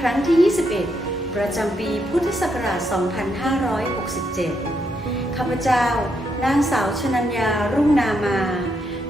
ครั้งที่ 21 ประจำปีพุทธศักราช 2567 ข้าพเจ้านางสาวชนัญญารุ่งนามา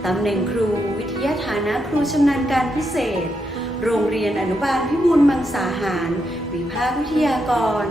ตำแหน่งครูวิทยาฐานะครูชำนาญการพิเศษ โรงเรียนอนุบาลพิบูลมังสาหาร วิภาควิทยากร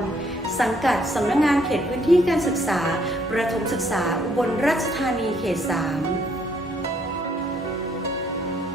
สังกัดสำนักงานเขตพื้นที่การศึกษา ประถมศึกษาอุบลราชธานีเขต 3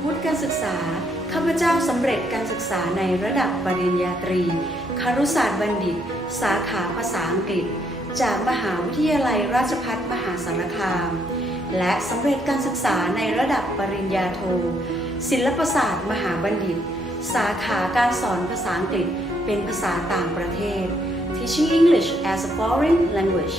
วุฒิการศึกษา ข้าพเจ้าสำเร็จการศึกษาในระดับปริญญาตรีคารุศาสตร์บัณฑิต สาขาภาษาอังกฤษ จากมหาวิทยาลัยราชภัฏมหาสารคาม และสำเร็จการศึกษาในระดับปริญญาโท ศิลปศาสตร์มหาบัณฑิต สาขาการสอนภาษาอังกฤษเป็นภาษาต่างประเทศ Teaching English as a Foreign Language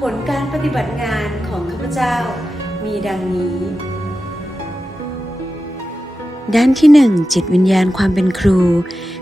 ผลการปฏิบัติงานของข้าพเจ้ามีดังนี้ ด้านที่ 1 จิตวิญญาณความเป็นครู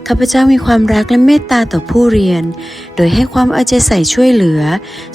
ข้าพเจ้ามีความรักและเมตตาต่อผู้เรียน โดยให้ความเอาใจใส่ช่วยเหลือ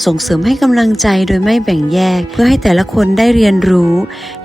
ส่งเสริมให้กำลังใจโดยไม่แบ่งแยก เพื่อให้แต่ละคนได้เรียนรู้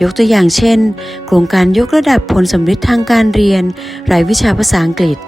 ยกตัวอย่างเช่น โครงการยกระดับผลสำฤทธิ์ทางการเรียน รายวิชาภาษาอังกฤษ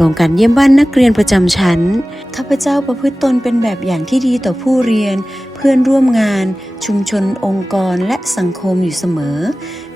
ครงการเยี่ยมบ้านนักเรียนประจำชั้น ข้าพเจ้าประพฤติตนเป็นแบบอย่างที่ดีต่อผู้เรียน เพื่อนร่วมงาน ชุมชนองค์กรและสังคมอยู่เสมอ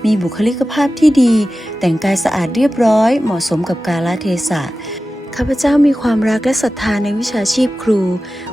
มีบุคลิกภาพที่ดี แต่งกายสะอาดเรียบร้อย เหมาะสมกับกาลเทศะข้าพเจ้ามีความรักและศรัทธาในวิชาชีพครู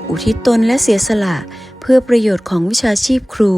อุทิศตนและเสียสละ เพื่อประโยชน์ของวิชาชีพครู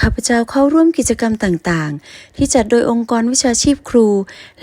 ข้าพเจ้าเข้าร่วมกิจกรรมต่างๆ ที่จัดโดยองค์กรวิชาชีพครู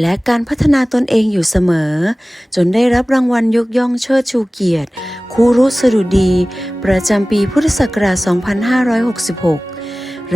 และการพัฒนาตนเองอยู่เสมอ จนได้รับรางวัลยกย่องเชิดชูเกียรติครูรุสดุดี ประจำปีพุทธศักราช 2566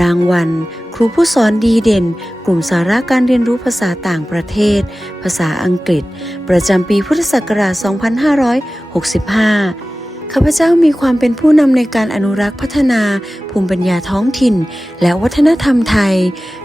รางวัล ครูผู้สอนดีเด่น กลุ่มสาระการเรียนรู้ภาษาต่างประเทศ ภาษาอังกฤษ ประจำปีพุทธศักราช 2565 ข้าพเจ้ามีความเป็นผู้นำในการอนุรักษ์พัฒนาภูมิปัญญาท้องถิ่น และวัฒนธรรมไทย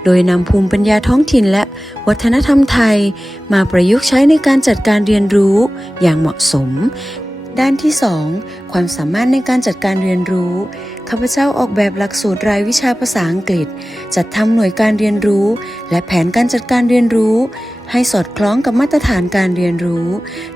โดยนำภูมิปัญญาท้องถิ่นและวัฒนธรรมไทย มาประยุกต์ใช้ในการจัดการเรียนรู้อย่างเหมาะสม ด้านที่ 2 ความสามารถในการจัดการเรียนรู้ข้าพเจ้าออกแบบหลักสูตรรายวิชาภาษาอังกฤษ จัดทำหน่วยการเรียนรู้ และแผนการจัดการเรียนรู้ ให้สอดคล้องกับมาตรฐานการเรียนรู้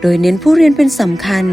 โดยเน้นผู้เรียนเป็นสำคัญ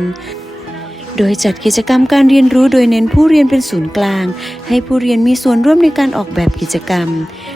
โดยจัดกิจกรรมการเรียนรู้โดยเน้นผู้เรียนเป็นศูนย์กลาง ให้ผู้เรียนมีส่วนร่วมในการออกแบบกิจกรรม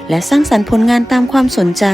และสร้างสรรค์ผลงานตามความสนใจ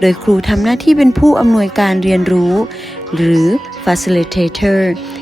โดยครูทำหน้าที่เป็นผู้อำนวยการเรียนรู้ หรือ facilitator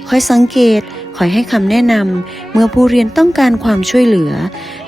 คอยสังเกตคอยให้คำแนะนำเมื่อผู้เรียนต้องการความช่วยเหลือ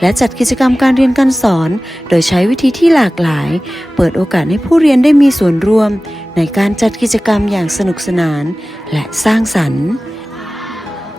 และจัดกิจกรรมการเรียนการสอน โดยใช้วิธีที่หลากหลาย เปิดโอกาสให้ผู้เรียนได้มีส่วนร่วม ในการจัดกิจกรรมอย่างสนุกสนาน และสร้างสรรค์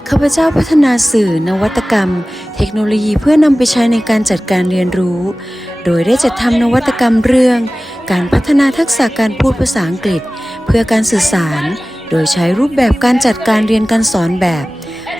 ข้าพเจ้าพัฒนาสื่อนวัตกรรม เทคโนโลยีเพื่อนำไปใช้ในการจัดการเรียนรู้ โดยได้จัดทำนวัตกรรมเรื่อง การพัฒนาทักษะการพูดภาษาอังกฤษ เพื่อการสื่อสาร โดยใช้รูปแบบการจัดการเรียนการสอนแบบ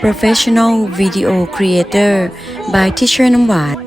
Professional Video Creator by Teacher น้ำหวาน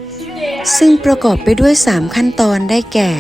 ซึ่งประกอบไปด้วย 3 ขั้นตอนได้แก่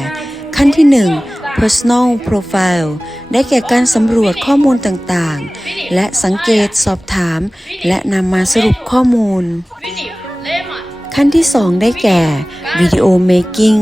ขั้นที่ 1 personal profile ได้แก่การสำรวจข้อมูลต่างๆ และสังเกตสอบถาม และนำมาสรุปข้อมูล ขั้นที่ 2 ได้แก่ video making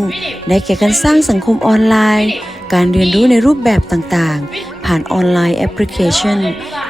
ได้แก่การสร้างสังคมออนไลน์ การเรียนรู้ในรูปแบบต่างๆ ผ่านออนไลน์แอปพลิเคชัน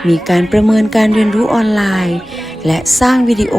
มีการประเมินการเรียนรู้ออนไลน์ และสร้างวิดีโอ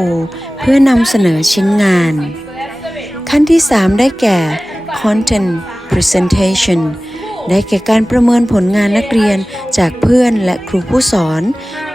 เพื่อนำเสนอชิ้นงาน ขั้นที่ 3 ได้แก่ content presentation ได้แก่การประเมินผลงานนักเรียนจากเพื่อนและครูผู้สอน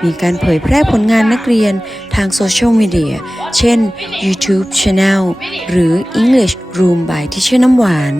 มีการเผยแพร่ผลงานนักเรียนทางโซเชียลมีเดีย เช่น YouTube Channel หรือ English Room by Teacher น้ำหวาน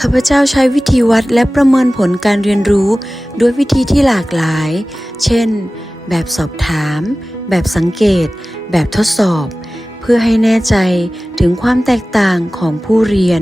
ข้าพเจ้าใช้วิธีวัดและประเมินผลการเรียนรู้ด้วยวิธีที่หลากหลาย เช่น แบบสอบถาม แบบสังเกต แบบทดสอบ เพื่อให้แน่ใจถึงความแตกต่างของผู้เรียน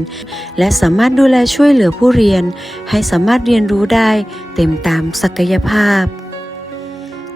และสามารถดูแลช่วยเหลือผู้เรียน ให้สามารถเรียนรู้ได้เต็มตามศักยภาพ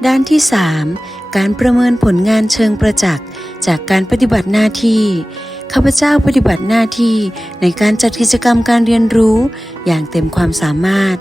ด้านที่ 3 การประเมินผลงานเชิงประจักษ์ จากการปฏิบัติหน้าที่ ข้าพเจ้าปฏิบัติหน้าที่ในการจัดกิจกรรมการเรียนรู้ อย่างเต็มความสามารถ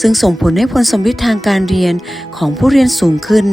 ซึ่งส่งผลให้ผลสำฤทธิ์ทางการเรียนของผู้เรียนสูงขึ้น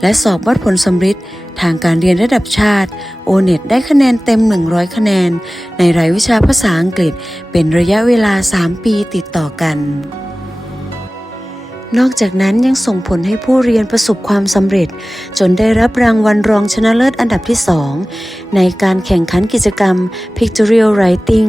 และสอบวัดผลสำฤทธิ์ทางการเรียนระดับชาติโอเน็ตได้คะแนนเต็ม 100 คะแนน ในรายวิชาภาษาอังกฤษ เป็นระยะเวลา 3 ปีติดต่อกัน นอกจากนั้นยังส่งผลให้ผู้เรียนประสบความสำเร็จ จนได้รับรางวัลรองชนะเลิศอันดับที่ 2 ในการแข่งขันกิจกรรม Pictorial Writing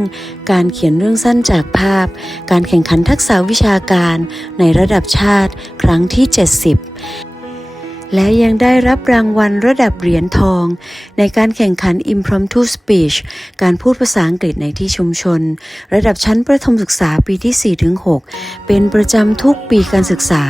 การเขียนเรื่องสั้นจากภาพ การแข่งขันทักษะวิชาการ ในระดับชาติ ครั้งที่ 70 และยังได้รับรางวัลระดับเหรียญทอง ในการแข่งขัน Impromptu Speech การพูดภาษาอังกฤษในที่ชุมชน ระดับชั้นประถมศึกษาปีที่ 4-6 เป็นประจำทุกปีการศึกษา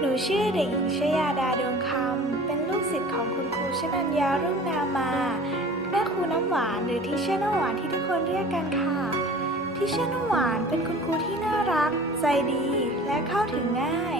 หนูชื่อเด็กหญิงชยาดาดวงคำ เป็นลูกศิษย์ของคุณครูชนัญญารุ่งนามาแม่ครูน้ำหวานหรือที่เชื่อน้ำหวานที่ทุกคนเรียกกันค่ะที่เชื่อน้ำหวานเป็นคุณครูที่น่ารัก ใจดีและเข้าถึงง่าย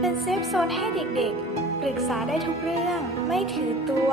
เป็นเซฟโซนให้เด็กๆ ปรึกษาได้ทุกเรื่องไม่ถือตัว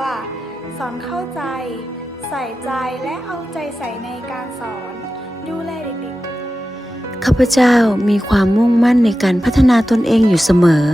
สอนเข้าใจ ใส่ใจและเอาใจใส่ในการสอน ดูแลเด็กๆข้าพเจ้ามีความมุ่งมั่นในการพัฒนาตนเองอยู่เสมอ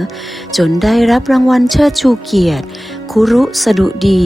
จนได้รับรางวัลเชิดชูเกียรติ คุรุสดุดี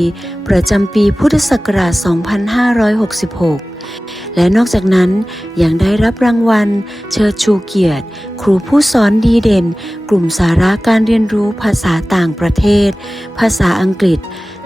ประจำปีพุทธศักราช 2566 และนอกจากนั้นยังได้รับรางวัล เชิดชูเกียรติ ครูผู้สอนดีเด่น กลุ่มสาระการเรียนรู้ภาษาต่างประเทศ ภาษาอังกฤษ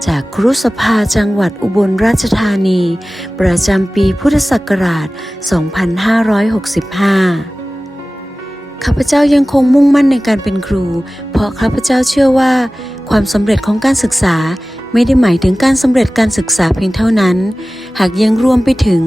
จากครุสภาจังหวัดอุบลราชธานี ประจำปีพุทธศักราช 2565ข้าพเจ้ายังคงมุ่งมั่นในการเป็นครู เพราะข้าพเจ้าเชื่อว่า ความสำเร็จของการศึกษาไม่ได้หมายถึงการสำเร็จการศึกษาเพียงเท่านั้น หากยังรวมไปถึง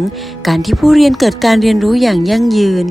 การที่ผู้เรียนเกิดการเรียนรู้อย่างยั่งยืน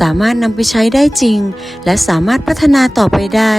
สามารถนำไปใช้ได้จริง และสามารถพัฒนาต่อไปได้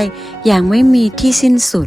อย่างไม่มีที่สิ้นสุด